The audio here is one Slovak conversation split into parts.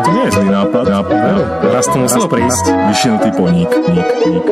To nie je zlý nápad. nápad. Raz to muselo prísť. Vyšinutý poník. Ník, ník.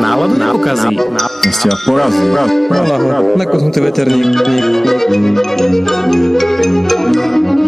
Náladu neukazí. Ste ma porazili. Poraz, poraz, Hlavu, poraz. nakosnutý veterník. Ník, ník.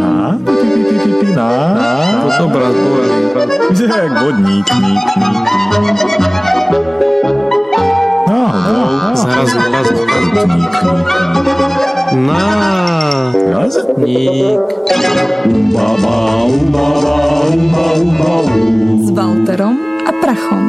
Na? Pi, pi, pi, pi, pi, na? Na? To som brat, povedal. Vyzerá jak vodník. Ník, ník, ník. S Walterom a Prachom.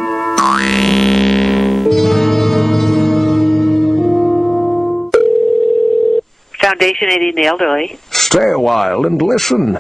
Foundation Aiding the Elderly. Stay a while and listen.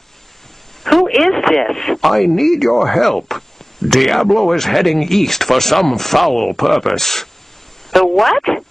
Who is this? I need your help. Diablo is heading east for some foul purpose. The what?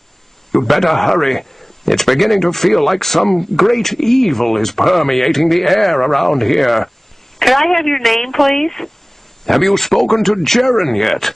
You'd better hurry. It's beginning to feel like some great evil is permeating the air around here. Could I have your name, please? Have you spoken to Jaren yet?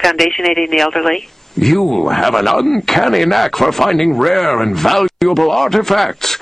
Foundation Aiding the Elderly. You have an uncanny knack for finding rare and valuable artifacts.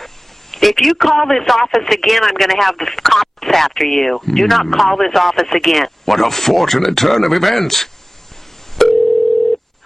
If you call this office again, I'm going to have the cops after you. Do not hmm. call this office again. What a fortunate turn of events.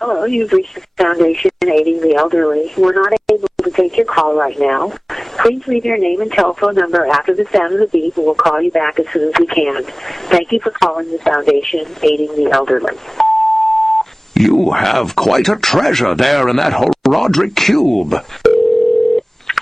Hello, you've reached the Foundation Aiding the Elderly. We're not able to take your call right now. Please leave your name and telephone number after the sound of the beep, and we'll call you back as soon as we can. Thank you for calling the Foundation Aiding the Elderly. You have quite a treasure there in that whole Roderick cube.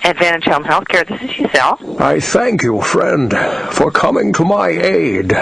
Advantage Home Healthcare. This is Giselle. I thank you, friend, for coming to my aid.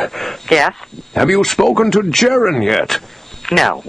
Yes. Have you spoken to Jaren yet? No.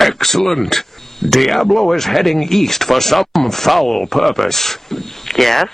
Excellent. Diablo is heading east for some foul purpose. Yes.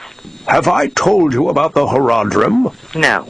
Have I told you about the Horadrim? No.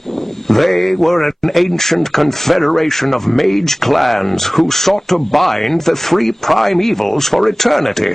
They were an ancient confederation of mage clans who sought to bind the three prime evils for eternity.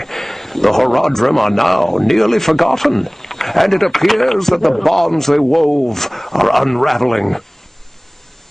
The Horadrim are now nearly forgotten, and it appears that the bonds they wove are unraveling.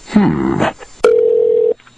Hmm.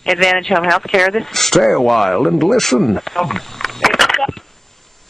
Advantage Home Healthcare. This Stay a while and listen.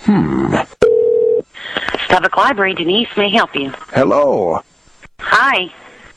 Hmm. Public Library, Denise may help you. Hello. Hi.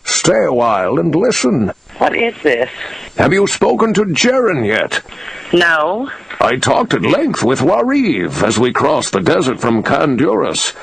Stay a while and listen. What is this? Have you spoken to Jaren yet? No. I talked at length with Wariv as we crossed the desert from Kandurus.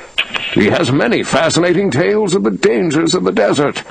He has many fascinating tales of the dangers of the desert.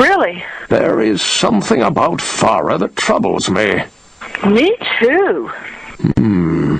Really? There is something about Farah that troubles me. Me too. Hmm.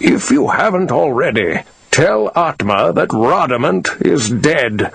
If you haven't already, tell Atma that Rodamant is dead.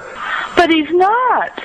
But he's not.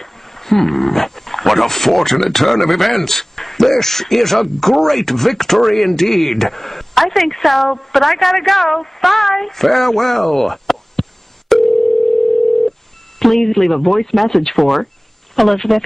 What a fortunate turn of events! This is a great victory indeed. I think so, but I gotta go. Bye. Farewell. Please leave a voice message for Elizabeth.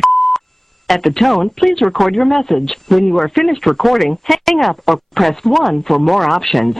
At the tone, please record your message. When you are finished recording, hang up or press 1 for more options.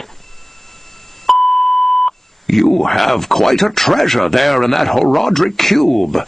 You have quite a treasure there in that Horodric cube.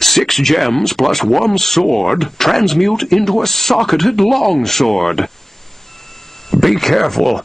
Six gems plus one sword transmute into a socketed longsword. Be careful.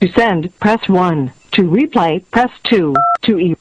To send, press 1. To replay, press 2. To e-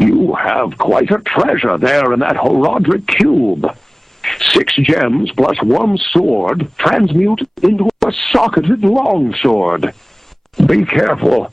You have quite a treasure there in that Horodric cube. Six gems plus one sword transmute into a socketed longsword. Be careful.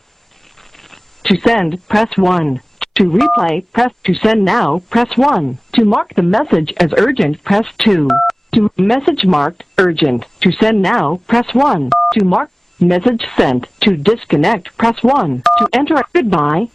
To send, press 1. To replay, press to send now, press 1. To mark the message as urgent, press 2. To message marked urgent. To send now, press 1. To mark message sent. To disconnect, press 1. To enter a goodbye,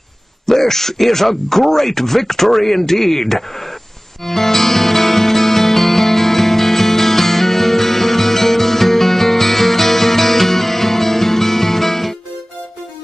This is a great victory indeed.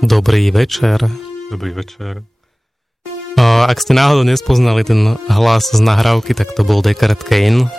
Dobrý večer. Dobrý večer. A Ak ste náhodou nespoznali ten hlas z nahrávky, tak to bol Deckard Kane.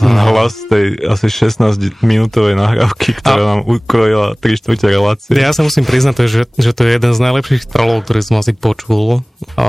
Ten hlas tej asi 16-minútovej nahrávky, ktorá A- nám ukrojila 3 štvrte relácie. Ja sa musím priznať, že, že to je jeden z najlepších trollov, ktorý som asi počul. A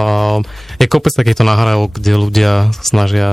je kopec takýchto nahrávok, kde ľudia sa snažia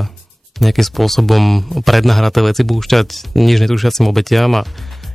nejakým spôsobom prednahrať tie veci púšťať nič netušiacim obetiam a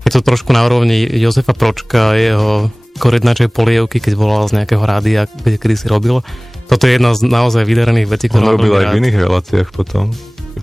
je to trošku na úrovni Jozefa Pročka, jeho korednačej polievky, keď volal z nejakého rádia, kde kedy si robil. Toto je jedna z naozaj vydarených vecí, mám robil aj v rád. iných reláciách potom.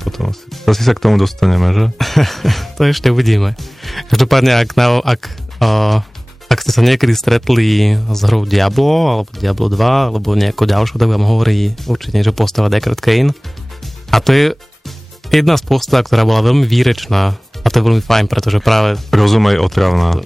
potom asi, asi sa k tomu dostaneme, že? to ešte uvidíme. Každopádne, ak, na, ak, uh, ak ste sa niekedy stretli s hrou Diablo, alebo Diablo 2, alebo nejako ďalšou, tak vám hovorí určite niečo postava Deckard Kane. A to je jedna z postav, ktorá bola veľmi výrečná a to je veľmi fajn, pretože práve... Rozumej otravná.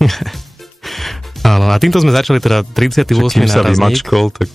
Áno, a týmto sme začali teda 38. Kým sa vymačkol, tak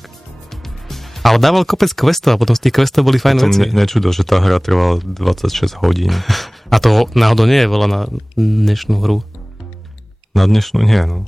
Ale dával kopec questov a potom z tých questov boli fajn potom veci. ne, nečudo, že tá hra trvala 26 hodín. A to náhodou nie je veľa na dnešnú hru. Na dnešnú nie, no.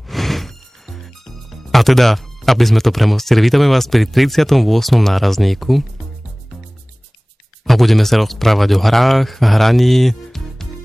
A teda, aby sme to premostili, vítame vás pri 38. nárazníku a budeme sa rozprávať o hrách, hraní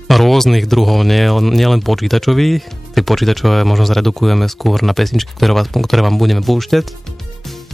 rôznych druhov, nielen nie len počítačových. Tie počítačové možno zredukujeme skôr na pesničky, ktoré, vás, ktoré vám budeme púšťať.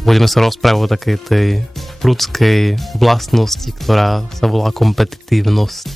Budeme sa rozprávať o takej tej ľudskej vlastnosti, ktorá sa volá kompetitívnosť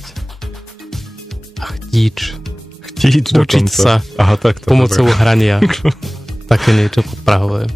a chtíč. Chtíč Učiť dokonca. sa Aha, tak to pomocou dobre. hrania. Také niečo podprahové.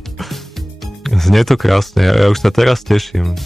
Znie to krásne, ja už sa teraz teším.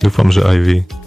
Dúfam, že aj vy.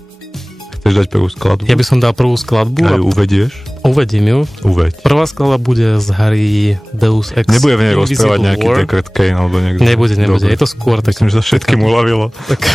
Chceš dať prvú skladbu? Ja by som dal prvú skladbu A ju uvedieš? uvedím ju. Uveď. Prvá skladba bude z hry Deus Ex Nebude v nej rozprávať nejaký. Deckard Kane alebo niekto. Nebude, nebude. Dobre. Je to skôr taká, Myslím, že sa všetkým uľavilo. taká,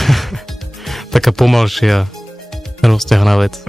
taká pomalšia rozťahná vec.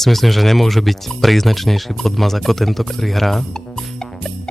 Si myslím, že nemôže byť príznačnejší podmaz ako tento, ktorý hrá.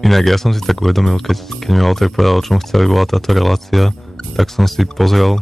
Inak ja som si tak uvedomil, keď, keď mi Walter povedal, o čom chce, aby bola táto relácia, tak som si pozrel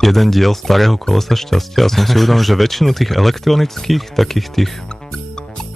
jeden diel starého kolesa šťastia a som si uvedomil, že väčšinu tých elektronických, takých tých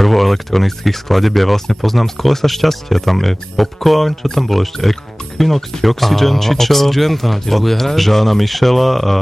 prvoelektronických skladeb ja vlastne poznám z kolesa šťastia. Tam je popcorn, čo tam bolo ešte? Equinox, či Oxygen, A či čo. Oxygen, nám tiež bude hrať. Žána Michela a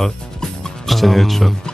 ešte Um, niečo.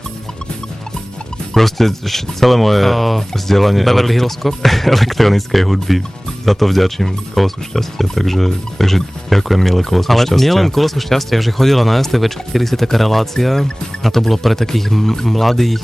Proste celé moje A vzdelanie Beverly Hills Cop. elektronickej hudby za to vďačím kolosu šťastia, takže, takže ďakujem milé kolosu Ale šťastia. nielen koleso šťastia, že chodila na STV, kedy si taká relácia a to bolo pre takých mladých,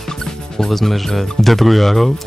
povedzme, že... Debrujárov?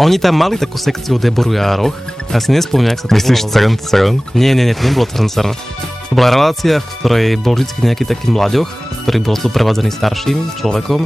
Oni tam mali takú sekciu o deborujároch. Ja si nespomínam, jak sa to Myslíš crn, crn? Nie, nie, nie, to nebolo Trn Crn. To bola relácia, v ktorej bol vždy nejaký taký mlaďoch, ktorý bol suprevádzaný starším človekom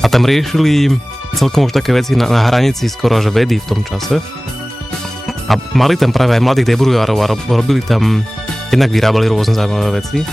a tam riešili celkom už také veci na, na hranici skoro že vedy v tom čase. A mali tam práve aj mladých debrujárov a rob, robili tam, jednak vyrábali rôzne zaujímavé veci.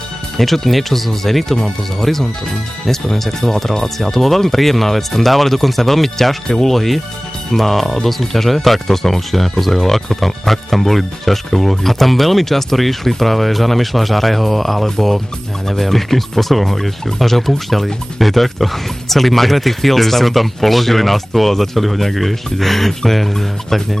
Niečo, niečo so Zenitom alebo s Horizontom, nespomínam si, ak to bola relácia, ale to bola veľmi príjemná vec. Tam dávali dokonca veľmi ťažké úlohy na, do súťaže. Tak, to som určite nepozeral. Ako tam, ak tam boli ťažké úlohy, A tam veľmi často riešili práve Žana Mišla Žareho, alebo ja neviem, akým spôsobom ho riešili. a že ho púšťali. Je takto. Celý Magnetic Field. Že si ho tam položili na stôl a začali ho nejak riešiť. Nie, nie, nie, tak nie.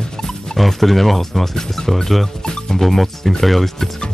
On vtedy nemohol som asi cestovať, že? On bol moc imperialistický.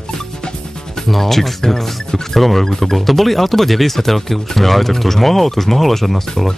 No, Či k, áno. k, k, ktorom roku to bolo? to boli, ale to boli 90. roky už. Ja, aj tak to už mohol, to už mohol ležať na stole.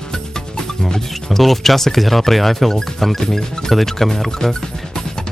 No vidíš to. To bolo v čase, keď hral pri Eiffelovke, tam tými CDčkami na rukách.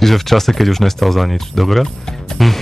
Čiže v čase, keď už nestal za nič. Dobre? Hm.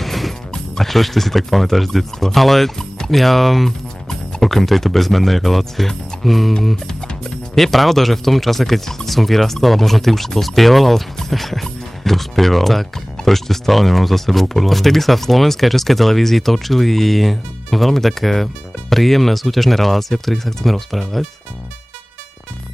A čo ešte si tak pamätáš z detstva? Ale ja... Okrem tejto bezmennej relácie. Mm, je pravda, že v tom čase, keď som vyrastal, a možno ty už si to spieval, ale Dospieval. tak To ešte stále nemám za sebou podľa mňa. vtedy sa v slovenskej a českej televízii točili veľmi také príjemné súťažné relácie, o ktorých sa chceme rozprávať.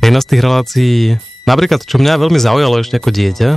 Jedna z tých relácií, napríklad, čo mňa veľmi zaujalo ešte ako dieťa,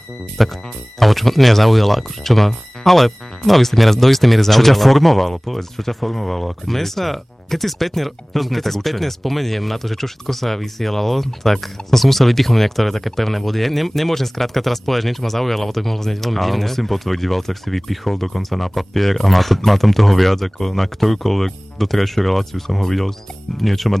tak, alebo čo mňa zaujalo, akože čo ma, ale no, do istej miery, do istej miery Čo ťa zaujalo. formovalo? Povedz, čo ťa formovalo ako Mne dieťa? sa, keď si spätne, sme keď si spätne spomeniem na to, že čo všetko sa vysielalo, tak som si musel vypichnúť niektoré také pevné body. Ne, nemôžem skrátka teraz povedať, že niečo ma zaujalo, lebo to by mohlo znieť veľmi Áno, divne. musím potvrdiť, Walter si vypichol dokonca na papier a má, to, má tam toho viac ako na ktorúkoľvek doterajšiu reláciu som ho videl niečo mať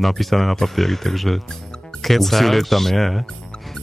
napísané na papieri, takže úsilie tam je.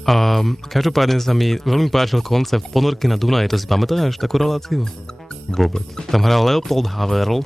A každopádne sa mi veľmi páčil koncept Ponorky na Dunaji. To si pamätáš, takú reláciu? Vôbec. Tam hral Leopold Haverl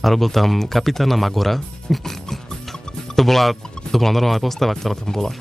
a robil tam kapitána Magora. to, bola, to bola normálna postava, ktorá tam bola.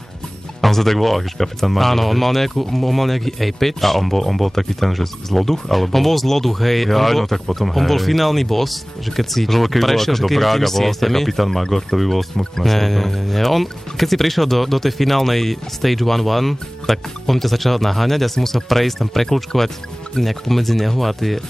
A on sa tak volal, akože kapitán Magor. Áno, on mal, nejakú, on mal nejaký A-pitch. A on bol, on bol taký ten, že zloduch? Alebo... On bol zloduch, hej. Ja, on bol, no tak potom, on bol finálny boss, že keď si Lebo bol prešiel ako do všetkými volal sa sietemi, kapitán Magor, to by bolo smutné. Nie, nie, nie, nie. On, keď si prišiel do, do tej finálnej stage 1-1, tak on ťa začal naháňať a si musel prejsť tam preklúčkovať nejak pomedzi neho a tie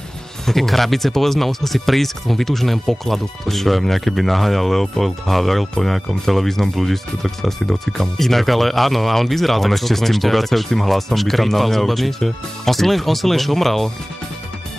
nejaké krabice, povedzme, musel si prísť k tomu vytúženému pokladu. Ktorý... Počujem, nejaký by naháňal Leopold Haverl po nejakom televíznom bludisku, tak sa asi docikam. Inak, ale áno, a on vyzeral On tak ešte s tým tak pogracajúcim hlasom by tam na mňa zubami. určite... On si len, on si len šomral.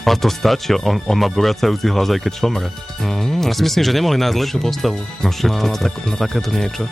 A to stačí, on, on má buracajúci hlas aj keď šomre. Mm, ja si myslím, že nemohli nájsť lepšiu postavu No na, to na, tak. na takéto niečo.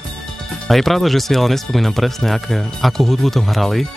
A je pravda, že si ale nespomínam presne, aké, akú hudbu tam hrali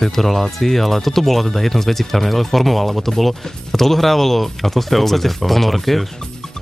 tejto relácii, ale toto bola teda jedna z vecí, ktorá mňa veľmi formovala, lebo to bolo, sa to odohrávalo A to v podstate v ponorke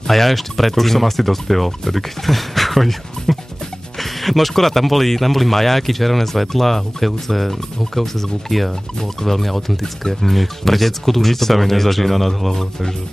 a ja ešte To už predtým... som asi dospieval vtedy, keď chodil. No škoda, tam boli, tam boli majáky, červené svetla, hukajúce, hukajúce zvuky a bolo to veľmi autentické. Nič, Pre detskú dušu nič to sa mi niečo. nezažína nad hlavou, takže...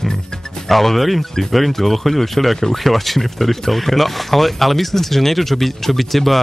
Hm. Ale verím ti, verím ti, lebo chodili všelijaké uchylačiny vtedy v telke. No, ale, ale myslím si, že niečo, čo by, čo by teba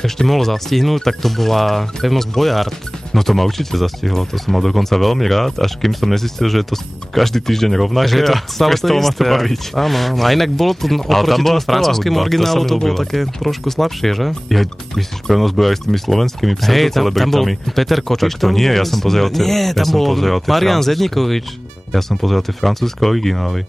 ešte mohlo zastihnúť, tak to bola pevnosť Bojard. No to ma určite zastihlo, to som mal dokonca veľmi rád, až kým som nezistil, že je to každý týždeň rovnaké Že je to a stále to prestalo ma to baviť. Áno, áno. A inak bolo to no, oproti tomu francúzskému to originálu, mi to bolo také trošku slabšie, že? Ja, myslíš, pevnosť bola aj s tými slovenskými Hej, tam, tam bol pseudocelebritami? Peter Kočiš. Tak to nie, ja som pozeral tie- Nie, ja tam som bol Marian. Zednikovič. Ja som pozeral tie francúzske originály.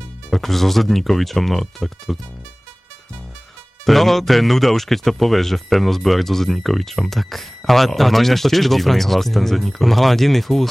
Akože so Zedníkovičom, no tak to... To je, No, to je nuda už keď to povieš, že v pevnosť boja so Zedníkovičom. Tak, ale, ale on tiež tiež vo divný hlas, ten? Zedníkovič. Hlavne divný fús.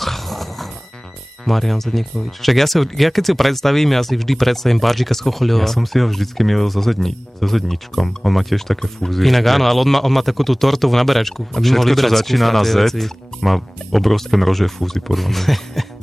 Marian Zedníkovič. Však ja, si, ho- ja keď si ho predstavím, ja si vždy predstavím Baržika z Chochoľova. Ja som si ho vždycky milil so, zedni, so Zedničkom. On má tiež také fúzie. Inak áno, ale on má, on má takú tú tortovú naberačku. Aby mohol Všetko, čo vyberať začína na Z, veci. má obrovské mrožie fúzy, podľa mňa.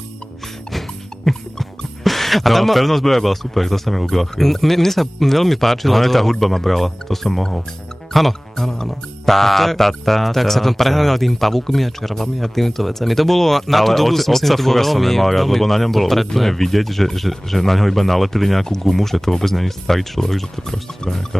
A tam no, ma- pevnosť boja bola super, to sa mi ľúbila. N- Mne, sa veľmi páčilo Hlavne to, tá hudba ma brala, to som mohol. Áno, áno, áno. Tá, tak- tá, tá, Tak tá, sa tam prehľadal tým pavúkmi a červami a týmito vecami. To bolo na tú Ale dobu, od, myslím, to bolo veľmi, nemal rád, lebo na ňom bolo popredné. úplne vidieť, že, že, že na ňo iba nalepili nejakú gumu, že to vôbec není starý človek, že to proste iba nejaká...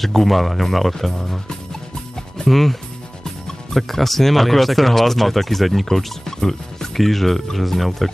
že guma na ňom nalepená, no. Hm, tak asi nemali Akurát ten hlas rozpočet. mal taký zedníkovský, že, že znel tak...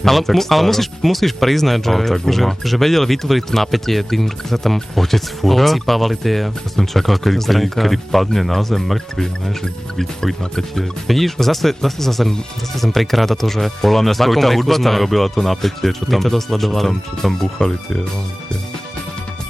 Ale, tak mu, ale musíš, musíš priznať, že, tá že, guma. že vedel vytvoriť to napätie tým, že sa tam Otec odsýpávali tie... Ja som čakal, kedy, kedy, kedy padne na zem mŕtvy, ne? že vytvoriť napätie. Vidíš, zase, zase sa sem, zase sem prikráda to, že Podľa mňa skôr tá hudba tam robila to napätie, čo tam, to čo tam, čo tam buchali tie, tie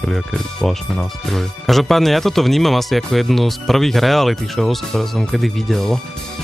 všelijaké zvláštne nástroje. Každopádne ja toto vnímam asi ako jednu z prvých reality shows, ktoré som kedy videl.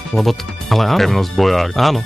Lebo to, ale áno, Pevnosť bojár. áno.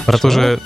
Pretože...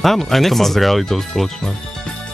Áno, aj To nechcem má sa- s realitou spoločné.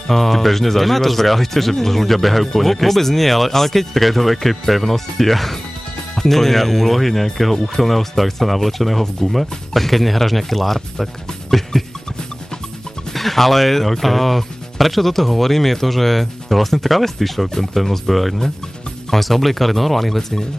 a- Ty bežne zažívaš v realite, že ľudia behajú po nejakej Vôbec nie, ale, ale keď... stredovekej pevnosti a Nie, nie, nie, úlohy nejakého úchylného starca navlečeného v gume. Tak keď nehráš nejaký LARP, tak... ale OK. a, prečo toto hovorím je to, že To vlastne travesty show, ten pevnosť bojár, ne? oni sa obliekali do normálnych vecí, nie?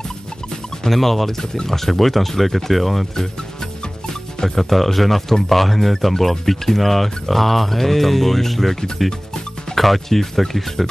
A nemalovali sa tým. A však boli tam všelijaké tie, one, tie taká tá žena v tom bahne, tam bola v bikinách a potom hej. tam boli všelijakí tí kati v takých všet,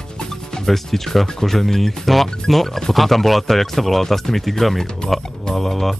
vestičkách kožených. No a- no a potom a- tam bola tá, jak sa volala, tá s tými tigrami. La, la, la, la.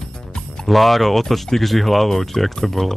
Láro, otoč tygři hlavou, či jak to bolo.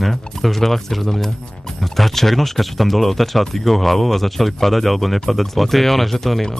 Ne? To už veľa chceš odo mňa. No tá černoška, čo tam dole otačala tigrou hlavou a začali padať alebo nepadať To je one zlaťaky. žetóny, no.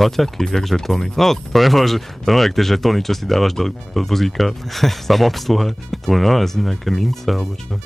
Zlaťaky, jak žetóny. No, To nebolo, že, to nebolo jak tie žetóny, čo si dávaš do, do vozíka samoobsluhe. To boli no, nejaké mince alebo čo.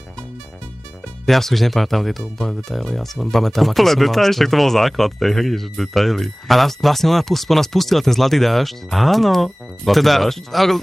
Ja si už nepamätám tieto úplné detaily, ja si len pamätám, Úplne mal detaily, však to bol základ tej hry, že detaily. A vlastne ona pus- po nás pustila ten zlatý dážď. Áno. Teda, a-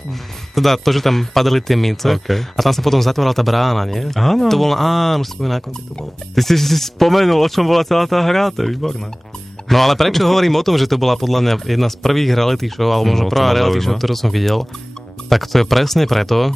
teda to, že tam padali tie mince. OK. A tam sa potom zatvárala tá brána, nie? Áno. To bolo, áno, už na konci to bolo. Ty si si spomenul, o čom bola celá tá hra, to je výborné. No ale prečo hovorím o tom, že to bola podľa mňa jedna z prvých reality show, alebo No, možno to prvá reality show, ktorú som videl, tak to je presne preto,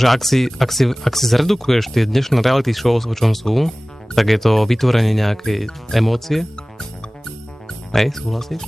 že ak si, ak si, ak si zredukuješ tie dnešné reality shows, o čom sú, tak je to vytvorenie nejakej emócie. Hej, súhlasíš?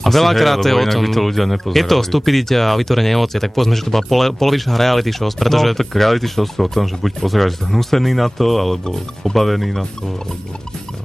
A Asi veľakrát hej, to je o tom, to ľudia je to stupidite a vytvorenie emócie, tak povedzme, že to bola pole, polovičná reality shows, Pretože... No, tak reality show sú o tom, že buď pozeráš zhnusený na to, alebo obavený na to, alebo... No.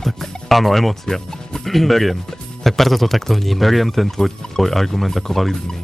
Tak. Áno, emócia. Beriem. tak preto to takto vnímam. Beriem ten tvoj, tvoj argument ako validný.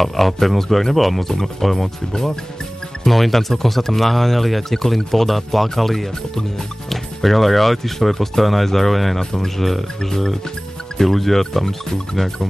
A, ale pevnosť bojak nebola moc o, o emócii, bola? No oni tam celkom sa tam naháňali a tiekol im pod a plakali a podobne. Tak ale reality show je postavená aj zároveň aj na tom, že, že tí ľudia tam sú v nejakom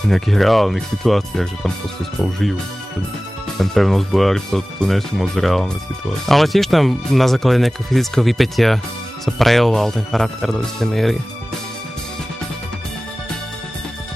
v nejakých reálnych situáciách, že tam proste spolu žijú. Ten, ten pevnosť bojár, to, to nie sú moc reálne situácie. Ale tiež tam na základe nejakého fyzického vypetia sa prejavoval ten charakter do istej miery.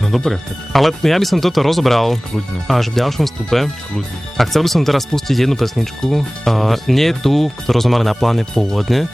No dobre, tak Ale ja by som toto rozobral kľudne, až v ďalšom stupe kľudne. a chcel by som teraz pustiť jednu pesničku. Uh, nie tú, ktorú sme mali na pláne pôvodne,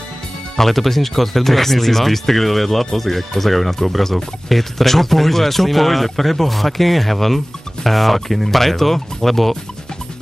ale to pesnička od Fatboya Slima. vystrelili vedľa, pozri, ak pozerajú na tú obrazovku. Je to track Čo pôjde, čo Slima, pôjde, preboha. Fucking Heaven. Uh, Fucking in preto, lebo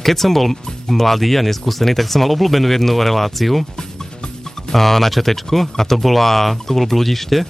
keď som bol mladý a neskúsený, tak som mal obľúbenú jednu reláciu uh, na četečku a to, bola, to bolo bludište.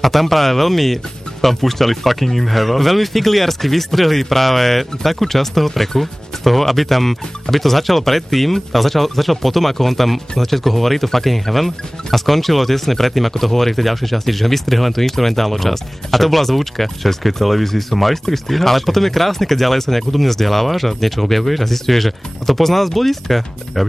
A tam práve veľmi Tam púšťali fucking in heaven. Veľmi figliarsky vystrelili práve takú časť toho treku, z toho, aby tam, aby to začalo predtým, a začal, začal potom, ako on tam na začiatku hovorí, to fucking heaven, a skončilo tesne predtým, ako to hovorí v tej ďalšej časti, že vystrihli len tú instrumentálnu No, časť. A to bola zvúčka. V českej televízii sú majstri strihači. Ale potom je krásne, keď ďalej sa nejak hudobne vzdelávaš a niečo objavuješ a zistuješ, že a to pozná z bludiska. Ja by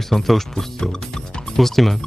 som to už pustil. Pustíme.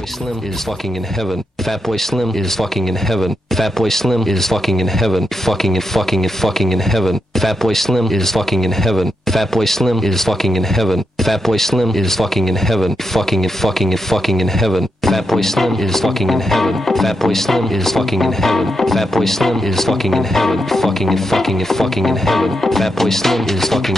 Fatboy Slim is fucking in heaven. Fatboy Slim is fucking in heaven. Fatboy Slim is fucking in heaven. Fucking and fucking and fucking in heaven. Fatboy Slim is fucking in heaven. Fatboy Slim is fucking in heaven. Fatboy Slim is fucking in heaven. Fucking and fucking and fucking in heaven. Fatboy Slim is fucking in heaven. Fatboy Slim is fucking in heaven. Fatboy Slim is fucking in heaven. Fucking and fucking and fucking in heaven. Fatboy Slim is fucking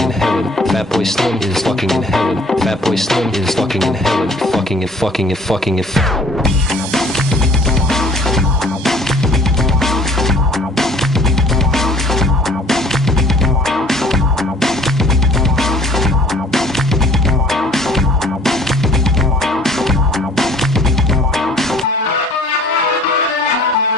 in heaven. Fatboy Slim is fucking in heaven. Fatboy Slim is fucking in heaven. Fucking and fucking and fucking and Boy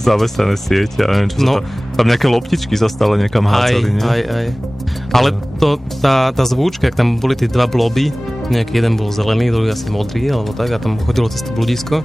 zavesené siete a neviem čo No. no. tam, tam nejaké loptičky sa stále niekam Aj, hádzali, nie? aj, aj. Ale to, tá, tá zvúčka, ak tam boli tie dva bloby, nejaký jeden bol zelený, druhý asi modrý, alebo tak, a tam chodilo cez to bludisko,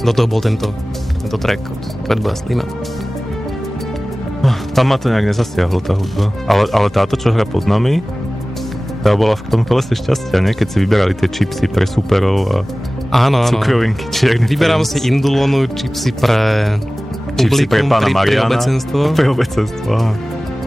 do toho bol tento, tento track od Fatboya Slima. Tam ma to nejak nezasiahlo, tá hudba. Ale, ale táto, čo hra pod nami, tá bola v tom kolese šťastia, nie? Keď si vyberali tie čipsy pre superov a Áno, áno. cukrovinky, čierny Vyberám si Indulonu, čipsy pre čipsy pre publikum, pána pri- pre Mariana. obecenstvo Pre obecenstvo,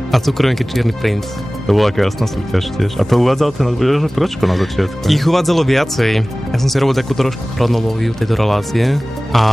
a cukrovinky Čierny princ. To bola krásna súťaž tiež. A to uvádzal ten že pročko na začiatku. Ich uvádzalo viacej. Ja som si robil takú trošku chronológiu tejto relácie a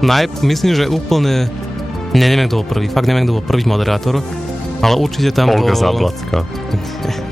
naj, myslím, že úplne ne, neviem, kto bol prvý, fakt neviem, kto bol prvý moderátor, ale určite tam Olga bol... Zablacka.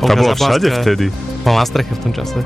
Tá Olga bola Zablacka. všade vtedy. Bol na streche v tom čase.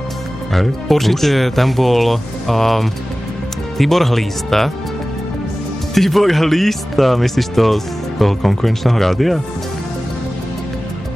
Hej? Určite tam bol um, Tibor Hlísta, Už? Tibor Hlísta, myslíš to z toho konkurenčného rádia?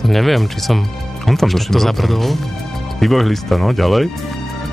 to neviem, či som On tam to bol. zabrdol. Tibor Hlísta, no ďalej.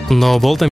No, bol ten...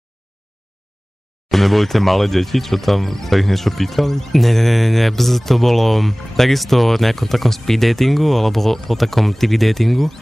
To neboli tie malé deti, čo tam sa ich niečo pýtali? Ne, ne, ne, to bolo takisto o nejakom takom speed datingu, alebo o takom TV datingu.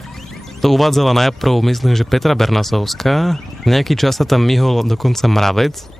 To uvádzala najprv, myslím, že Petra Bernasovská. Nejaký čas sa tam myhol dokonca mravec.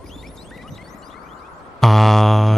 A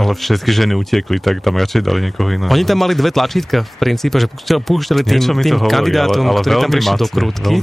Ale všetky ženy utiekli, tak tam radšej dali niekoho iného. oni tam mali dve tlačítka v princípe, že púšťali, tým, tým hovorí, kandidátom, ale, ale ktorí tam prišli do matne, krútky.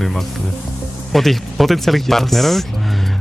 O tých potenciálnych partneroch.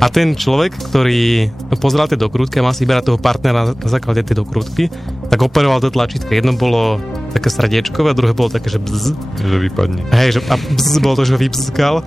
A ten človek, ktorý pozeral tie dokrútky a mal si vyberať toho partnera na základe tej dokrútky, tak operoval do tlačítka. Jedno bolo také srdiečkové a druhé bolo také, že bzz. Že vypadne. Hej, že a bzz bolo to, že ho vybzkal.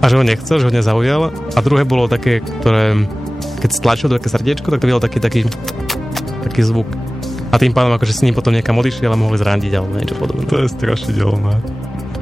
A že ho nechcel, že ho nezaujal. A druhé bolo také, ktoré, keď stlačil také srdiečko, tak to videl taký, taký, taký zvuk. A tým pádom akože s ním potom niekam odišiel a mohli zrandiť alebo niečo podobné. To je strašidelné.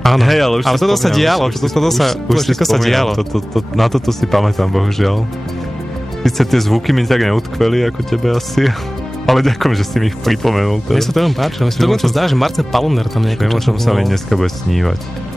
Áno, Hej, ale už ale toto sa dialo, už to, si- to, to sa, už, už to všetko sa dialo. To, to, to, na toto si pamätám, bohužiaľ. Sice tie zvuky mi tak neutkveli ako tebe asi, ale ďakujem, že si mi ich pripomenul. Mne sa to veľmi páči, mne sa možno- zdá, že Marce Paluner tam Viem, nejako o čom sa mi dneska bude snívať.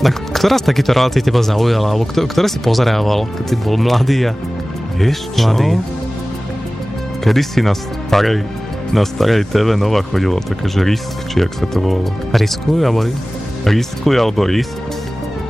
Tak, ktorá z takýchto relácií teba zaujala, alebo kto, ktoré si pozerával, keď si bol mladý a Vieš čo? Mladý. Kedy si na starej, na starej TV Nova chodilo také, že risk, či jak sa to volalo. riskuj, alebo ri- Riskuj alebo risk.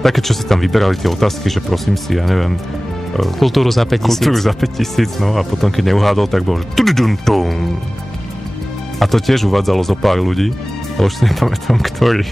Také, čo si tam vyberali tie otázky, že prosím si, ja neviem, e, kultúru za 5000. kultúru za 5000, no a potom keď neuhádol, tak bol, že. A to tiež uvádzalo zo pár ľudí, ale už si nepamätám, ktorý.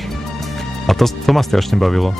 A to, to ma strašne bavilo.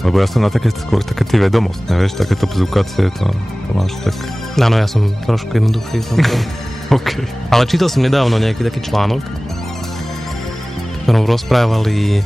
Lebo ja som na také skôr také tie vedomostné, vieš, takéto bzukacie, to, to máš tak... Áno, ja som trošku jednoduchý. OK. Ale čítal som nedávno nejaký taký článok, v ktorom rozprávali,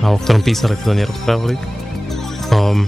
alebo v ktorom písali, teda nerozprávali. Um,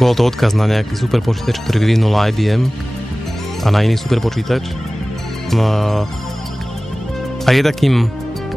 bol to odkaz na nejaký superpočítač, ktorý vyvinul IBM a na iný superpočítač. A, a je takým,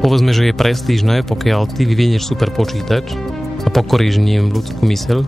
povedzme, že je prestížne, pokiaľ ty vyvinieš superpočítač a pokoríš ním ľudskú myseľ,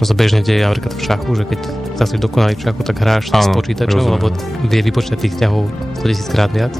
čo sa bežne deje napríklad v šachu, že keď sa si dokonalý v šachu, tak hráš s Áno, počítačom, rozumiem. lebo vie vypočítať tých ťahov 100 000 krát viac.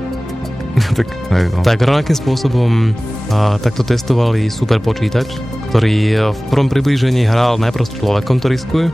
tak, hej, no. Tak rovnakým spôsobom a, takto testovali super počítač, ktorý e, v prvom priblížení hral najprv s človekom, to riskuje.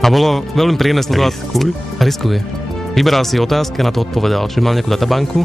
A bolo veľmi príjemné sledovať. Riskuj? Riskuje. Vyberal si otázky a na to odpovedal. Čiže mal nejakú databanku.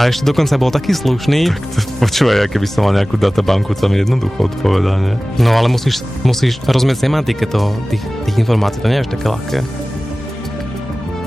A ešte dokonca bol taký slušný. Počúvaj, ja keby som mal nejakú databanku, to mi jednoducho odpovedá, nie? No ale musíš, musíš rozumieť semantike to, tých, tých informácií. To nie je až také ľahké.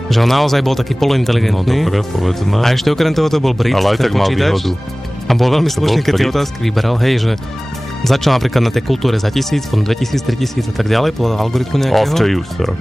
Že on naozaj bol taký No polointeligentný. dobre, povedzme. a ešte okrem toho to bol Brit, Ale aj tak mal počítač. výhodu. A bol veľmi To bol slušný, keď tie otázky vyberal, hej, že začal napríklad na tej kultúre za tisíc, potom 2000, 3000 a tak ďalej, podľa algoritmu nejakého. After you, sir.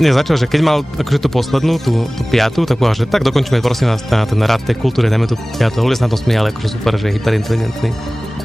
Nie, začal, že keď mal akože tú poslednú, tú, tú piatu, tak povedal, že tak dokončíme prosím vás na ten rad tej kultúry, dajme tú piatu. Ľudia sa na to smiali, akože super, že je hyperinteligentný.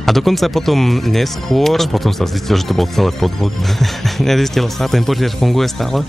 A dokonca potom neskôr, Až potom sa zistil, že to bol celé podvodné. nezistilo sa, ten počítač funguje stále.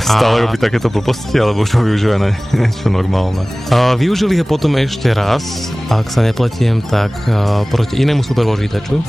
Stále A- robí takéto blbosti, alebo už ho využíva na niečo normálne. A využili ho potom ešte raz, ak sa nepletiem, tak a, proti inému superpočítaču.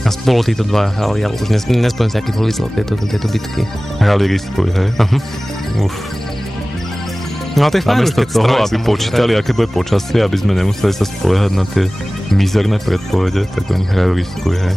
A spolu títo dva ale už nes, nespomínam si, aký bol výsledok tejto, tejto bitky. Hrali riskuj, hej? Uh-huh. Uf. No a to je fajn, Namiesto toho, stroje aby počítali, aké bude počasie, aby sme nemuseli sa spoliehať na tie mizerné predpovede, tak oni hrajú riskuj, hej?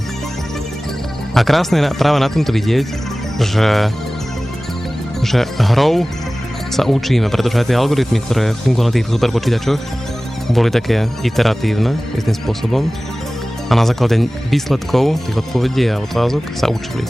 A krásne je na- práve na tomto vidieť, že, že hrou sa učíme, pretože aj tie algoritmy, ktoré fungujú na tých superpočítačoch, boli také iteratívne istým spôsobom a na základe výsledkov tých odpovedí a otázok sa učili.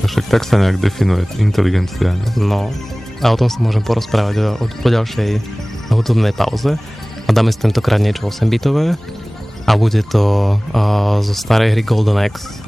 Však tak sa nejak definuje inteligencia, ne? No a o tom sa môžem porozprávať o, o, po ďalšej hudobnej pauze. A dáme si tentokrát niečo 8-bitové a bude to uh, zo starej hry Golden Axe.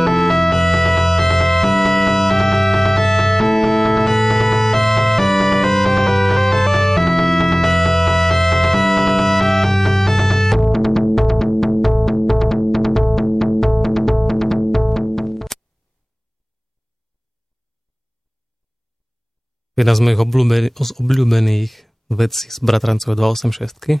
Jedna z mojich obľúbených, obľúbených vecí z Bratrancov 286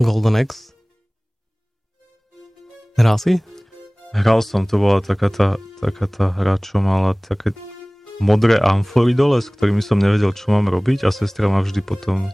Golden X. Hral si? Hral som, to bola taká tá, taká tá hra, čo mala také modré amfory dole, s ktorými som nevedel, čo mám robiť a sestra ma vždy potom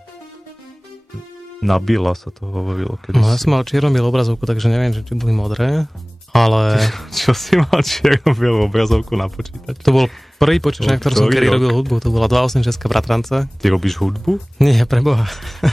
nabila, sa to hovorilo. Kedy No ja som mal čierno obrazovku, takže neviem, že či boli modré, ale Čo si mal čierno obrazovku na počítač? to bol prvý počítač, na To- ktorom som kedy robil hudbu. To bola 286 Bratranca. Ty robíš hudbu? Nie, preboha.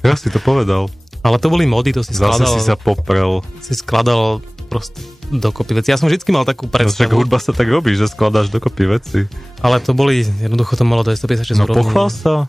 Ja si to povedal. Ale to boli mody, to si Zase skladal, si sa poprel. si skladal proste dokopy veci. Ja som vždy mal takú No predstavu, hudba sa tak robí, že skladáš dokopy veci. ale to boli, jednoducho to malo 256 No pochvál sa.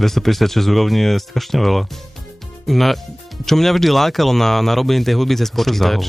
256 úrovní je strašne veľa. Na, čo mňa vždy lákalo na, na robenie tej hudby cez počítač,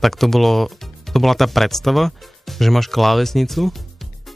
tak to, bolo, to bola tá predstava, že máš klávesnicu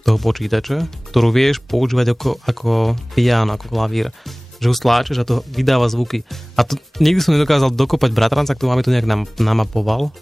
toho počítača, ktorú vieš používať ako, ako piano, ako klavír. Že ju stláčeš a to vydáva zvuky. A to nikdy som nedokázal dokopať bratranca, kto mi to nejak nam, namapoval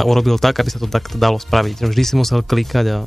a urobil tak, aby sa to takto dalo spraviť. Vždy si musel klikať a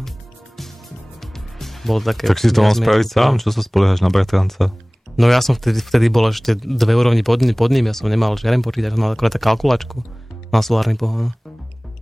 bolo také... Tak si to mal spraviť sám, čo sa spoliehaš na bratranca. No ja som vtedy, vtedy bol ešte dve úrovni pod, pod ním, ja som nemal žiaden počítač, som mal akorát kalkulačku na solárny pohon.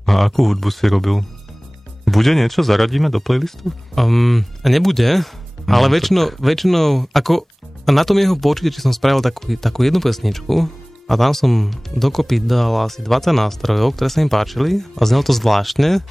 A akú hudbu si robil? Bude niečo? Zaradíme do playlistu? Um, nebude, No, ale tak- väčšinou, väčšinou, ako na tom jeho počítači som spravil takú, takú jednu pesničku a tam som dokopy dal asi 20 nástrojov, ktoré sa im páčili a znelo to zvláštne.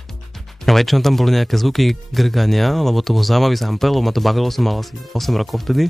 A väčšinou tam boli nejaké zvuky grgania, lebo to bol zaujímavý sample, ma to bavilo, som mal asi 8 rokov vtedy.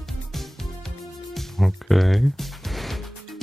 OK.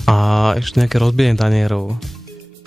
A ešte nejaké rozbíjenie tanierov.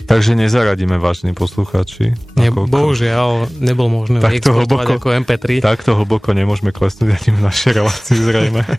Takže nezaradíme, vážni poslucháči. Ne, Nakoľko- bohužiaľ, nebolo možné Tak to exportovať hlboko- ako MP3. Takto hlboko nemôžeme klesnúť ani v našej relácii zrejme.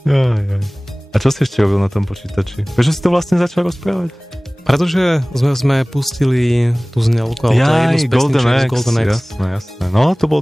Jaj, jaj. A čo si ešte robil na tom počítači? Prečo si to vlastne začal rozprávať? Pretože sme, sme pustili tú znelku, ale to je jednu z Golden X, Golden X. jasné, jasné. No, to bol...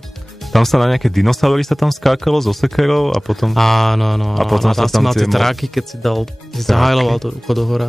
Tam sa na nejaké dinosaury sa tam skákalo so sekerou a potom... Áno, áno. A potom sa tam mal tie tráky, keď si dal, si zahajloval to ruko do hora.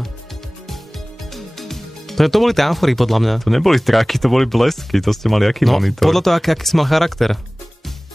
To, to boli tie amfory, podľa mňa. To neboli tráky, to boli blesky, to ste mali aký No, monitor? podľa toho, aký, aký si mal charakter.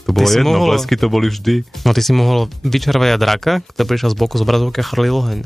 To bolo si jedno, mohol- blesky to boli vždy. No ty si mohol vyčarovať aj draka, ktorý prišiel z boku z obrazovky a chrlil oheň.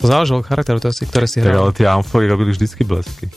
To záležalo charakteru, to si, ktoré si Tak, ale hral. tie amfory robili vždycky blesky.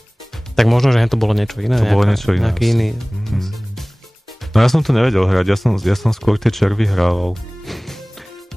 Tak možno, že to bolo niečo iné. To bolo niečo iné, Nejaký asi. iný. Mm. No ja som to nevedel hrať, ja som, ja som skôr tie červy hrával.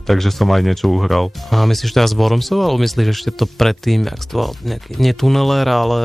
Takže som aj niečo uhral. A myslíš teraz Wormsov, alebo myslíš ešte to predtým, jak to nejaký, nie Tunneler, ale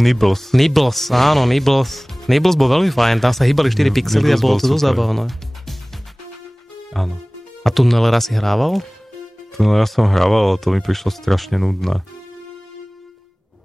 Nibbles. Nibbles, áno, Nibbles. Nibbles bol veľmi fajn, tam sa hýbali 4 No, pixely a bolo bol to dosť zábavné. Áno. A Tunnelera si hrával? Ja som hrával, ale to mi prišlo strašne nudné.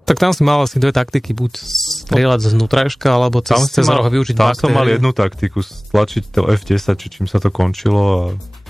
Tak tam si mal asi dve taktiky, buď strieľať z vnútrajška, alebo cez, si cez mal- roh využiť Tam som mal jednu taktiku, stlačiť to F10, či čím sa to končilo a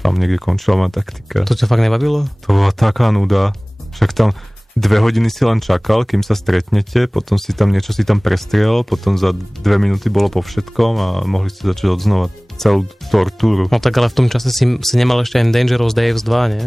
tam niekde končila moja taktika. To ťa fakt nebavilo? To bola taká nuda. Však tam dve hodiny si len čakal, kým sa stretnete, potom si tam niečo si tam prestriel, potom za dve minúty bolo po všetkom a mohli ste začať od znova celú tortúru. No tak ale v tom čase si, si nemal ešte ani Dangerous Daves 2, nie?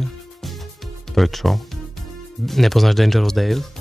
Prečo? Nepoznáš Dangerous Daves?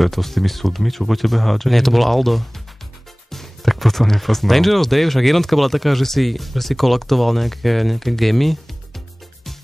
To je to s tými súdmi, čo po tebe hádže? Nie, to bol Aldo. Tak potom nepoznám. Dangerous Dave, však jednotka bola taká, že si, že si kolektoval nejaké, nejaké gemy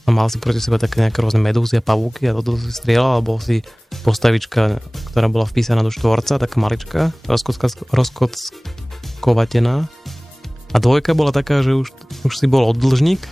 a mal si proti sebe také nejaké rôzne medúzy a pavúky a toto si strieľal, alebo si postavička, ktorá bola vpísaná do štvorca, taká malička, rozkockovatená. A dvojka bola taká, že už, už si bol oddlžník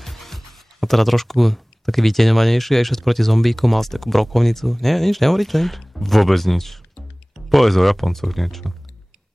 a teda trošku taký vyteňovanejší a išiel proti zombíku, mal si takú brokovnicu. Nie, nič, nehovoríte nič? Vôbec nič. Povedz o Japoncoch niečo.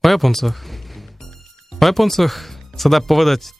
O Japoncoch. O Japoncoch sa dá povedať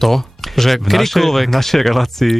to, že V našej, kedykoľvek... v našej relácii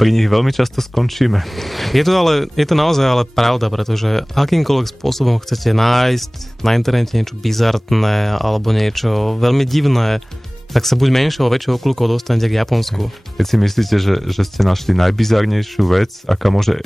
pri nich veľmi často skončíme. Je to, ale, je to naozaj ale pravda, pretože akýmkoľvek spôsobom chcete nájsť na internete niečo bizartné alebo niečo veľmi divné, tak sa buď alebo väčšou okľukou dostanete k Japonsku. Keď si myslíte, že, že ste našli najbizarnejšiu vec, aká môže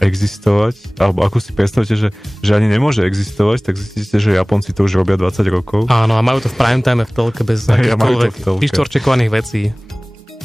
existovať, alebo ako si predstavíte, že, že ani nemôže existovať, tak zistíte, že Japonci to už robia 20 rokov. Áno, a majú to v prime time v telke bez akýchkoľvek vyštvorčekovaných vecí.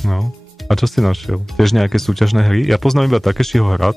No. A čo si našiel? Tiež nejaké súťažné hry? Ja poznám iba Takeshiho hrad.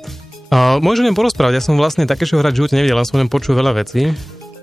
Uh, môžem o ňom porozprávať, ja som vlastne hrať v živote nevidel, len som o ňom počul veľa vecí.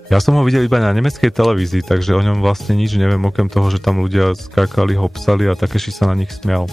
Ja som ho videl iba na nemeckej televízii, takže o ňom vlastne nič neviem, okrem toho, že tam ľudia skákali, hopsali a Takeshi sa na nich smial.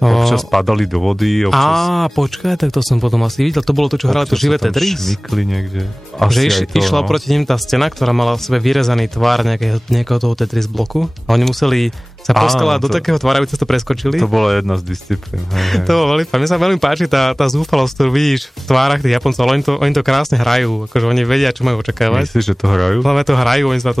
Občas padali do vody, občas... Á, počkaj, tak to som potom asi videl. To bolo to, čo hrali to živé Tetris? šmykli niekde. Že Asi iš, aj to, išla no. proti nim tá scéna, ktorá mala v sebe vyrezaný tvár nejakého, nejakého toho Tetris bloku a oni museli sa Áno, poskalať do to- takého tvára, aby to preskočili. To bola jedna z disciplín. Hej, hej. To bolo veľmi, mne sa veľmi páči tá, tá zúfalosť, ktorú vidíš v tvárach tých Japoncov, ale oni to, oni to krásne hrajú, akože oni vedia, čo majú očakávať. Myslíš, že to hrajú? Hlavne to hrajú, oni sú na to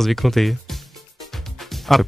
zvyknutí. A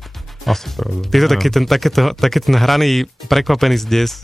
Asi pravda. to Neviem. taký ten, taký, to, taký ten hraný, prekvapený zdes.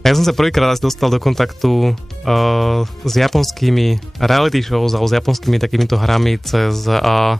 Ja som sa prvýkrát dostal do kontaktu uh, s japonskými reality shows alebo s japonskými takýmito hrami cez uh,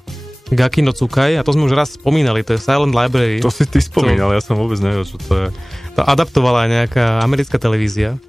Gaki no Tsukai a to sme už raz spomínali, to je Silent Library. To si ty spomínal, ja som vôbec nevedel, čo to je. To adaptovala nejaká americká televízia.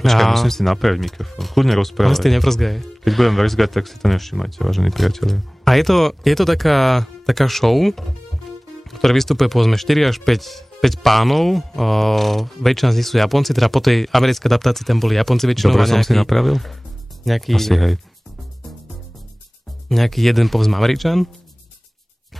Počkaj, A- musím si napraviť mikrofón. Ale si rozprávať. neprzgaj. Keď budem verzgať, tak si to nevšimajte, vážení priatelia. A je to, je to taká, taká show, ktoré vystupuje povedzme 4 až 5, 5 pánov, o, väčšina z nich sú Japonci, teda po tej americkej adaptácii tam boli Japonci väčšinou Dobre a som si nejaký, napravil? nejaký, Asi hej. nejaký jeden povedzme Američan.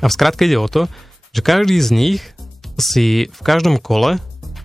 A v skratke ide o to, že každý z nich si v každom kole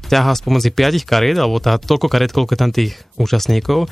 ťahá spomedzi 5 kariet, alebo tá, toľko kariet, koľko je tam tých účastníkov.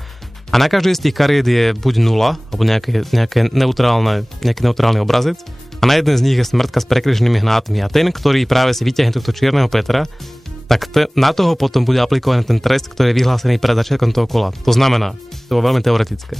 A na každej z tých kariet je buď nula, alebo nejaké, nejaké neutrálne, nejaký neutrálny obrazec. A na jeden z nich je smrtka s prekreženými hnátmi. A ten, ktorý práve si vyťahne tohto čierneho Petra, tak te, na toho potom bude aplikovaný ten trest, ktorý je vyhlásený pred začiatkom toho kola. To znamená, to bolo veľmi teoretické.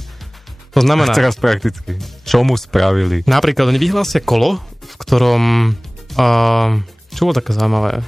To A znamená, teraz prakticky. Čo mu spravili? Napríklad oni vyhlásia kolo, v ktorom... Uh, čo bolo také zaujímavé?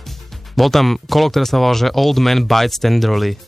Bol tam kolo, ktoré sa volá, že Old Man Bites Tenderly.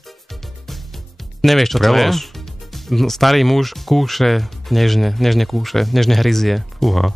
Nevieš, čo to Prelož. je? No, Starý muž kúše nežne, nežne kúše, nežne hryzie. Fúha.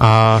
A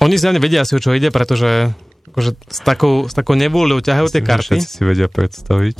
oni zjavne vedia asi, o čo ide, pretože akože s takou, s takou nevôľou ťahajú tie Myslím, že karty. Si vedia predstaviť.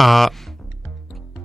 A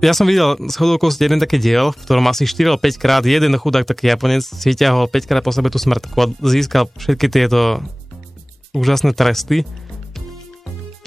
ja som videl z okolností jeden taký diel, v ktorom asi 4 alebo 5 krát jeden chudák taký Japonec si vyťahol 5 krát po sebe tú smrtku a získal všetky tieto úžasné tresty.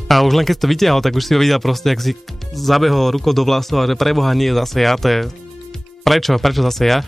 A už len keď to vyťahol, tak už si ho videl proste, ak si zabehol rukou do vlasov a že preboha nie zase ja, to je... Prečo? Prečo zase ja?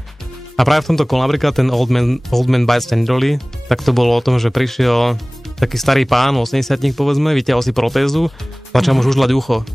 A práve v tomto kole napríklad ten Old Man, Old Man Bites Tenderly, tak to bolo o tom, že prišiel taký starý pán, 80 povedzme, vyťahol si protézu, začal mu žužľať ucho.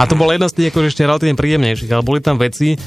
A to bola jedna z tých akože ešte relatívne príjemnejších, ale boli tam veci,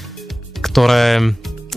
ktoré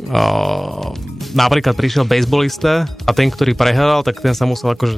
o, napríklad prišiel baseballista a ten, ktorý prehral, tak ten sa musel akože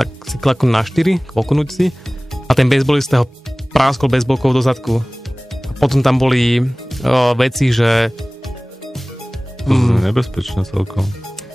tak si klaknúť na 4, kloknúť si a ten baseballista ho práskol baseballkou do zadku. A potom tam boli o, veci, že To je nebezpečné celkom.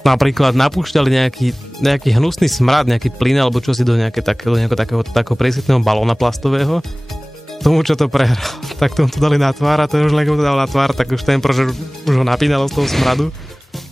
napríklad napúšťali nejaký, nejaký hnusný smrad, nejaký plyn alebo čo si do, nejaké také, do nejakého takého, takého presitného balóna plastového. Tomu, čo to prehral, tak tomu to dali na tvár a ten už len to dal na tvár, tak už ten prože už ho napínalo z toho smradu.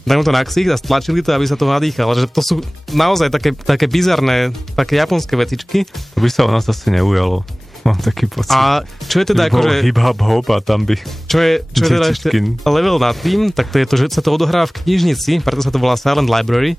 Dali mu to na ksich a stlačili to, aby sa to nadýchalo. Že to sú naozaj také, také bizarné, také japonské vecičky. To by sa o nás asi neujalo. Mám taký pocit. A čo je teda akože... hip-hop hop a tam by... Čo je, čo je teda ešte level nad tým, tak to je to, že sa to odohráva v knižnici, preto sa to volá Silent Library.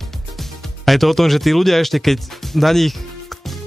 A je to o tom, že tí ľudia ešte keď na nich,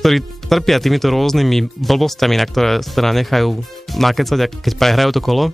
ktorí trpia týmito rôznymi blbostami, na ktoré sa teda nechajú nakecať, a keď prehrajú to kolo,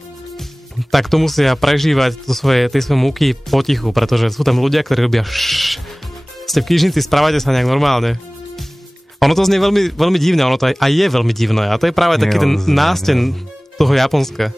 tak to musia prežívať to svoje, tie svoje múky potichu, pretože sú tam ľudia, ktorí robia šš, ste v knižnici, správate sa nejak normálne. Ono to znie veľmi, veľmi divne, ono to aj, aj je veľmi divné a to je práve taký ten Naozaj, násten toho Japonska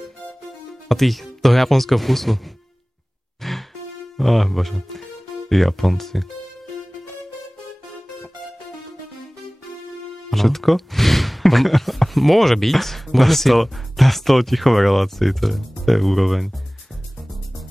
a tých, toho japonského vkusu. Á, bože. Tí Japonci. Ano. Všetko? Môže byť. Môže si... Nastalo, ticho v relácii, to je, to je úroveň.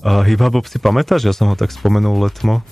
A Hip-Hop si pamätáš? Ja som ho tak spomenul letmo.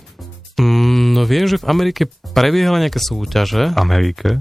Mm, no viem, že v Amerike prebiehali nejaké súťaže. Amerike.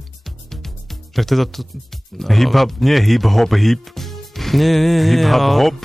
Že teda tu... No, Hip-Hop, nie hip-hop, hip. Nie, nie, nie. Hip-hop, ale- hop.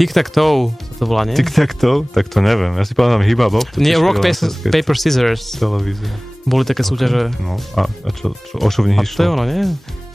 Tic-tac-toe sa to volá, nie? Tic-tac-toe? Tak to neviem. Ja si pamätám hip-hop, hop. to Nie, rock, paper, paper, scissors. Televízia. Boli také súťaže. No, a, a čo, čo, o čo v A nich to je išlo? ono, nie?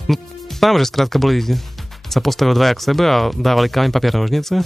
No, znám, že skrátka boli, sa postavili dvaja k sebe a dávali kameň, papier, nožnice.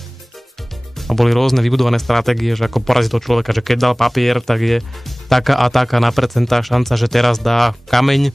A boli rôzne vybudované stratégie, že ako poraziť toho človeka, že keď dal papier, tak je taká a taká na percentá šanca, že teraz dá kameň,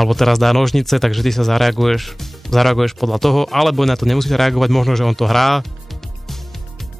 alebo teraz dá nožnice, takže ty sa zareaguješ, zareaguješ podľa toho, alebo na to nemusíš reagovať, možno, že on to hrá.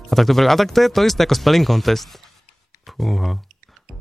A tak, dobre, a tak to je to isté ako spelling contest. Fúha.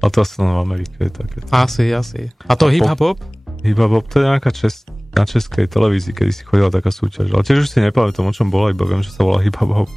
A to asi len v Amerike je také. Asi, asi. A to hip-hop hop? Iba Bob, to je nejaká čes, na českej televízii, kedy si chodila taká súťaž. Ale tiež už si nepamätám, o čom bola, iba viem, že sa volá Hip Hop Hop.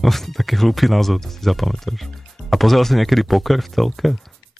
No, taký hlúpy názov, to si zapamätáš. A pozeral si niekedy poker v telke?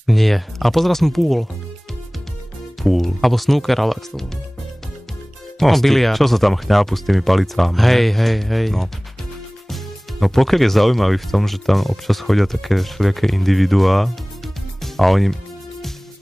Nie. Ale pozeral som pool. Pool. Alebo snooker, ale ak to bolo. No, No, biliard. Čo sa tam chňápu s tými palicámi? Hej, hej, hej. No. No poker je zaujímavý v tom, že tam občas chodia také všelijaké individuá a oni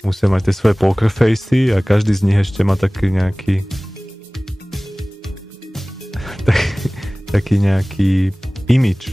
musia mať tie svoje poker facy a každý z nich ešte má taký nejaký taký, taký nejaký image.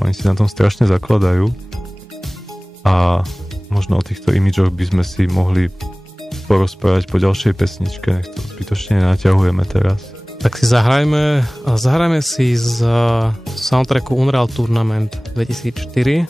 Oni si na tom strašne zakladajú a možno o týchto imidžoch by sme si mohli porozprávať po ďalšej pesničke, nech to zbytočne nenaťahujeme teraz. Tak si zahrajme, zahrajme si z uh, soundtracku Unreal Tournament 2004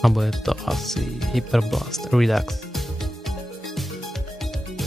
alebo je to asi Hyperblast Redux.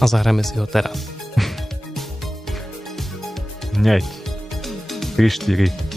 A zahrajme si ho teraz. Hneď. 3,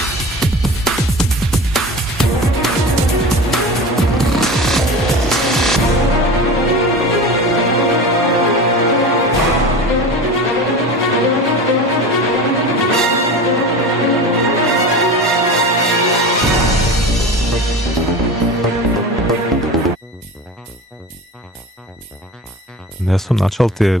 som načal tie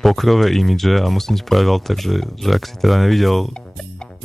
pokrové imidže a musím ti povedať, Walter, že, že ak si teda nevidel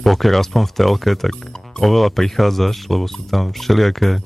poker aspoň v telke, tak oveľa prichádzaš, lebo sú tam všelijaké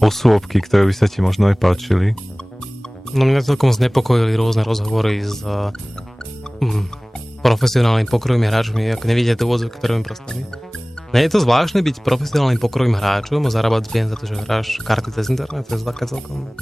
osôbky, ktoré by sa ti možno aj páčili. No mňa celkom znepokojili rôzne rozhovory s uh, mm, profesionálnymi pokrovými hráčmi, ak nevidíte to úvodzok, ktorými prostami. Nie je to zvláštne byť profesionálnym pokrovým hráčom a zarábať peniaze za to, že hráš karty cez internet, to je zlaka celkom.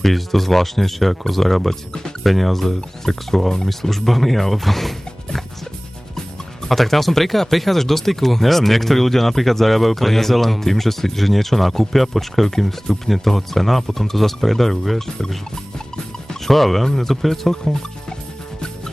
Príde to zvláštnejšie ako zarábať peniaze sexuálnymi službami alebo... A tak tam som prichá, prichádzaš do styku. Neviem, niektorí ľudia napríklad zarábajú peniaze len tým, že, si, že niečo nakúpia, počkajú, kým stupne toho cena a potom to zase predajú, vieš, takže... Čo ja viem, mne to príde celkom...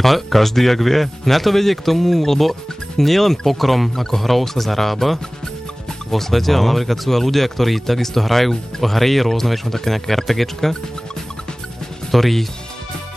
Ale- Každý jak vie. Mňa to vedie k tomu, lebo nielen pokrom ako hrou sa zarába vo svete, No. ale napríklad sú aj ľudia, ktorí takisto hrajú hry, rôzne väčšinou také nejaké RPGčka, ktorí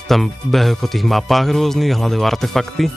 tam behajú po tých mapách rôznych, hľadajú artefakty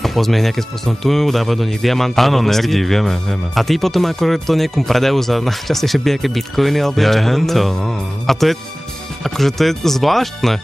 a povedzme ich nejakým spôsobom tujú, dávajú do nich diamanty. Áno, nerdi, vieme, vieme. A tí potom akože to niekomu predajú za najčastejšie nejaké bitcoiny alebo Ja niečo hento, no. A to je, akože to je zvláštne.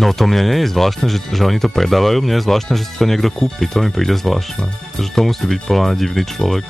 No to mne nie je zvláštne, že, že oni to predávajú, mne je zvláštne, že si to niekto kúpi, to mi príde zvláštne. Takže to musí byť podľa divný človek,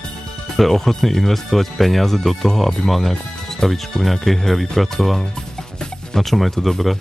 je ochotný investovať peniaze do toho, aby mal nejakú postavičku v nejakej hre vypracovanú. Na čom je to dobré?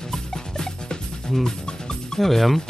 Hm, neviem.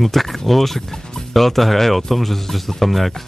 No tak, lebo však celá tá hra je o tom, že, že sa tam nejak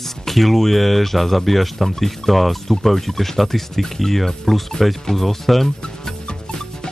skilluješ a zabíjaš tam týchto a stúpajú ti tie štatistiky a plus 5, plus 8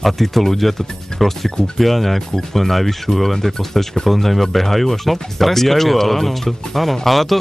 a títo ľudia to proste kúpia nejakú úplne najvyššiu úroveň tej postavičky a potom tam iba behajú a všetkých zabíjajú No, to, alebo áno, čo? Áno, ale to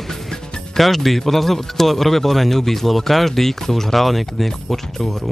každý, podľa to, to robia podľa mňa newbies, lebo každý, kto už hral niekedy nejakú počítačovú hru,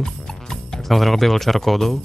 tak samozrejme robia veľčaro kódov.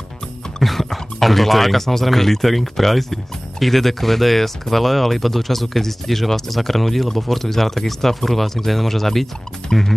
Ale to láka samozrejme. glittering prizes. IDDQD je skvelé, ale iba do času, keď zistíte, že vás to sakra nudí, lebo furt to vyzerá takisto a furt vás nikto nemôže zabiť. Mhm.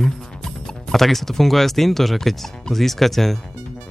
A takisto to funguje aj s týmto, že keď získate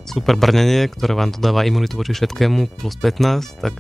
super brnenie, ktoré vám dodáva imunitu voči všetkému plus 15, tak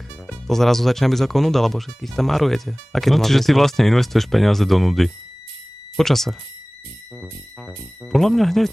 to zrazu začína byť ako nuda, lebo všetkých tam marujete. Aké No čiže ty vlastne investuješ peniaze do nudy. Počase. Podľa mňa hneď.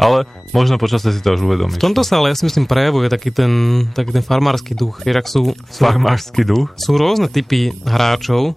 Ale možno počasie si to už uvedomíš. V tomto sa ale ja si myslím prejavuje taký ten, taký ten farmársky duch. Vieš, ak sú, sú, Farmársky duch? sú rôzne typy hráčov.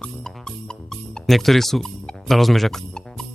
Niektorí sú, rozumieš, ak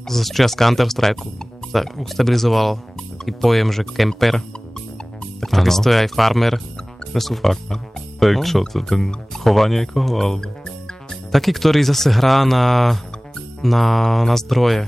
z čias Counter-Strike sa ustabilizoval taký pojem, že kemper, tak takisto je aj farmer. Že sú no. To je No. čo, to, ten chova niekoho, alebo... taký, ktorý zase hrá na, na, na zdroje.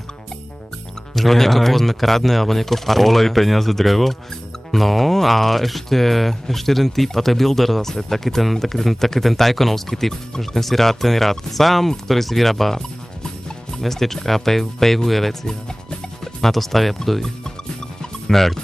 Že od niekoho povedzme kradne, alebo niekoho farmuje. Olej, peniaze, drevo? No a ešte, ešte jeden typ, a to je builder zase, taký ten, taký ten, taký ten tajkonovský typ, že ten si rád, ten rád sám, ktorý si vyrába mestečka, pej- pejvuje veci a na to stavia budovy. Nerd.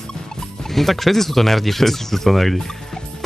No tak všetci sú to nerdi. Všetci sú to nerdi.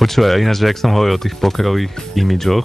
Počúvaj, ináč, že ak som hovoril o tých pokrových imidžoch,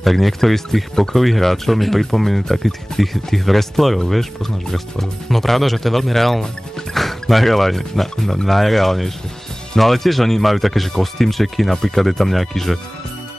tak niektorí z tých pokrových hráčov mi pripomínajú takých tých, tých, tých wrestlerov, vieš? Poznáš wrestlerov? No pravda, že to je veľmi reálne. Najreálne, na, na, najreálnejšie. No ale tiež oni majú také, že kostýmčeky, napríklad je tam nejaký, že,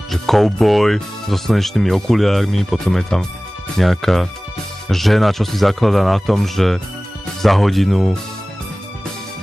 že cowboy so slnečnými okuliármi, potom je tam nejaká žena, čo si zakladá na tom, že za hodinu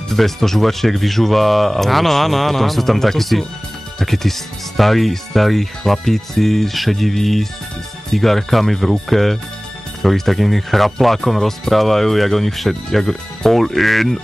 200 žuvačiek vyžúva. Áno, áno, áno, Potom sú áno, tam áno, takí tí, sú- takí tí starí, starí chlapíci, šediví, s, s cigárkami v ruke, ktorí s takým chraplákom rozprávajú, jak oni všet, jak all in.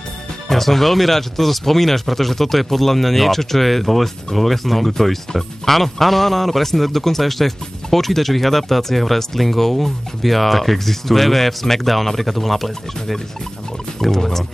Ja som veľmi rád, že toto spomínaš, pretože toto je podľa mňa niečo, čo je... Vo, vo wrestlingu to isté. Áno, áno, áno, áno, presne, dokonca ešte aj v počítačových adaptáciách wrestlingov, čo by a Také existujú. WWF SmackDown napríklad to bol na PlayStation, si tam boli takéto veci.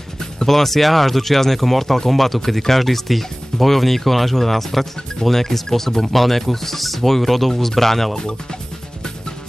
To podľa mňa siaha až do čias nejakého Mortal Kombatu, kedy každý z tých bojovníkov na život a nasprať bol nejakým spôsobom, mal nejakú svoju rodovú zbraň alebo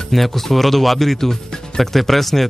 nejakú svoju rodovú abilitu. Tak to je presne,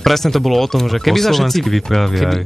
presne to bolo o tom, že keby po slovensky všetci keby aj.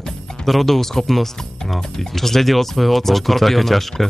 rodovú schopnosť, No, vidíš. čo zdedil od svojho otca Bolo to také Škorpiona, ťažké.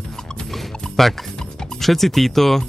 tak všetci títo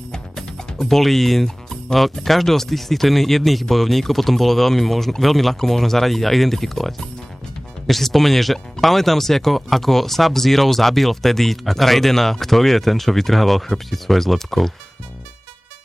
boli a každého z tých, týchto jedných bojovníkov potom bolo veľmi, možno, veľmi ľahko možno zaradiť a identifikovať. Keď si spomenieš, že pamätám si, ako, ako Sub-Zero zabil vtedy A kto- Raidena. Ktorý je ten, čo vytrhával chrbticu aj s lepkou?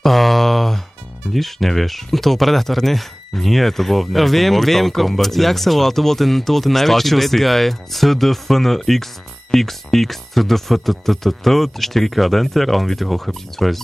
Uh, Vidíš? Nevieš. to Predator, nie? Nie, to bolo v nejakom Viem, viem, ko, Kombate. jak sa volal, to bol ten, to bol ten najväčší Stlačil bad guy. CDFN X X X CDF t- t- t- t- 4 krát enter a on vytrhol chrbticu aj s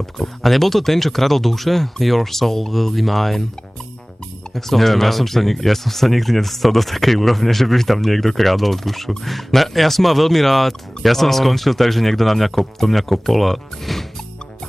lepkou. A nebol to ten, čo kradol duše? Your soul will be mine. Jak volal Neviem, ja som, sa, nik- ja som sa nikdy nedostal do takej úrovne, že by tam niekto krádol dušu. No, ja som mal veľmi rád. Ja som um, skončil tak, že niekto na mňa kop, do mňa kopol a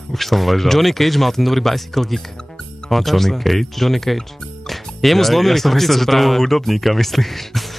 už som ležal. Johnny Cage mal ten dobrý bicycle kick. Pamätáš Johnny sa? Cage? Johnny Cage. Jemu ja, zlomili ja som myslel, že to bol hudobníka, myslíš?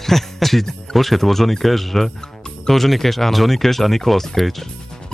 Či, počkaj, to bol Johnny Cash, že? To Johnny Cash, áno. Johnny Cash a Nicolas Cage.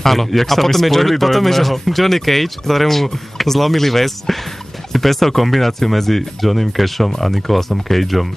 áno. Jak a potom, je, Johnny, potom je Johnny Cage, ktorému zlomili väz. Si predstav kombináciu medzi Johnnym Cashom a Nicolasom Cageom.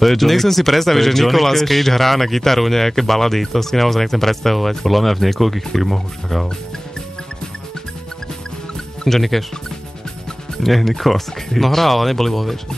To je Johnny, Nechcem si predstaviť, že Nicolas. Cage hrá na gitaru nejaké balady. To si naozaj nechcem predstavovať. Podľa mňa v niekoľkých filmoch už hral. Johnny Cash. Nie, Nicolas Cage. No hral, ale neboli vo väčšie.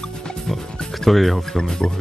No, ktorý jeho film je, boh.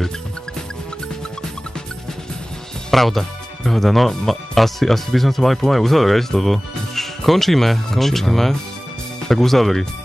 Pravda. Pravda, no, ma, asi, asi by sme to mali pomaly uzavrieť, lebo už Končíme, končíme. tak uzavri.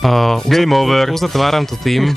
Uh, Game over. Uzatváram to tým.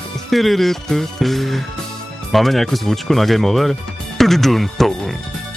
Máme nejakú zvučku na Game Over?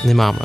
Nemáme.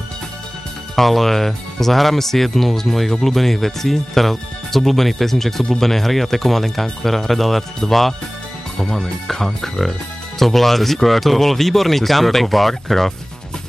Ale zahráme si jednu z mojich obľúbených vecí, teda z obľúbených pesniček, z obľúbenej hry a to je Command and Conquer Red Alert 2. Command and Conquer. To, bola, to ako- bol výborný comeback ako Warcraft.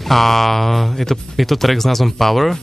a je to, je to track s názvom Power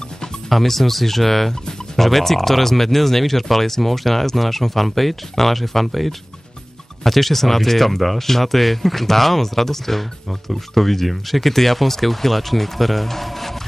a myslím si, že, že veci, ktoré sme dnes nevyčerpali, si môžete nájsť na našom fanpage, na našej fanpage a tešte sa A na tie... tam dáš? Na tie, dám, s radosťou. No to už to vidím. Všetky tie japonské uchylačiny, ktoré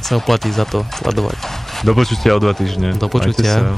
sa oplatí za to sledovať. Do počutia o dva týždne. Do počutia.